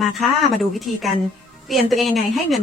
มาค่ะ มาดูวิธีการเปลี่ยนตัวเองยังไงให้เงิน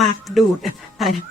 มาดูดอะไรนะ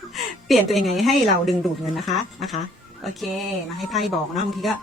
เปลี่ยนตัวเองยังไงให้เราดึงดูดเงินนะคะนะคะ โอเค มาให้ไพ่บอกนะบางทีก็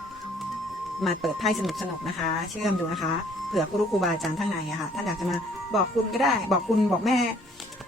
มาเปิดไพ่สนุกสนุกนะคะ เชื่อมดูนะคะเผื่อครูรู้ครูบาอาจารย์ท่านไหนอะค่ะท่านอยากจะมาบอกคุณก็ได้ บอกคุณบอกแม่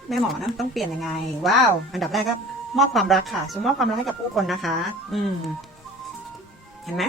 แม่หมอนะต้องเปลี่ยนยังไง ว้าว อันดับแรกก็มอบความรักค่ะสมมอบความรักให้กับผู้คนนะคะ อืม เห็นไหม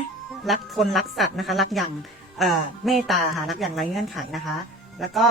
รักคนรักสัตว์นะคะ รักอย่างเอ่อเมตตาค่ะรักอย่างไรเงื่อนไขนะคะ แล้วก็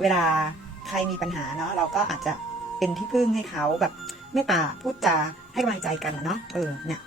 เวลาใครมีปัญหาเนาะเราก็อาจจะเป็นที่พึ่งให้เขาแบบเมตตาพูดจาให้กำลังใจกันเนาะเออเนี่ย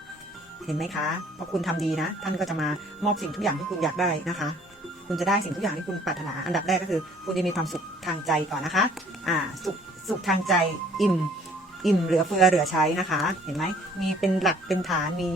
เห็นไหมคะพอคุณทำดีนะ ท่านก็จะมามอบสิ่งทุกอย่างที่คุณอยากได้นะคะ คุณจะได้สิ่งทุกอย่างที่คุณปรารถนา อันดับแรกก็คือ คุณจะมีความสุขทางใจก่อนนะคะ อ่าสุขสุขทางใจอิ่ม อิ่มเหลือเฟือเหลือใช้นะคะ เห็นไหมมีเป็นหลักเป็นฐานมี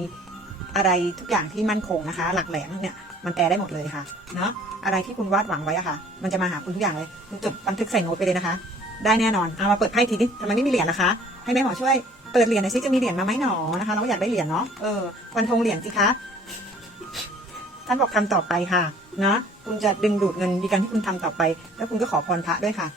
อะไรทุกอย่างที่มั่นคงนะคะ หลักแหลมเนี่ย มันแปลได้หมดเลยค่ะเนาะอะไรที่คุณวาดหวังไว้อะค่ะ มันจะมาหาคุณทุกอย่างเลย คุณจดบันทึกใส่โน้ตไปเลยนะคะ ได้แน่นอนเอามาเปิดไพ่ทีดิทำไมไม่มีเหรียญนะคะ ให้แม่หมอช่วยเปิดเหรียญหน่อยซิจะมีเหรียญมาไหมหนอนะคะ เราอยากได้เหรียญเนาะเออฟันธงเหรียญสิคะท่านบอกทำต่อไปค่ะนะคุณจะดึงดูดเงินดีการที่คุณทำต่อไป แล้วคุณก็ขอพรพระด้วยค่ะ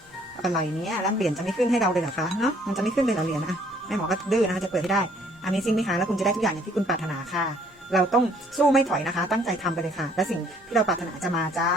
อะไรเนี้ยแล้วเหรียญจะไม่ขึ้นให้เราเลยเหรอคะเนาะมันจะไม่ขึ้นเลยเหรอเหรียญอะแม่หมอก็ดื้อนะคะจะเปิดให้ได้ อันนี้จริงไหมคะแล้วคุณจะได้ทุกอย่างอย่างที่คุณปรารถนาค่ะ เราต้องสู้ไม่ถอยนะคะ ตั้งใจทำไปเลยค่ะ และสิ่งที่เราปรารถนาจะมาจ้า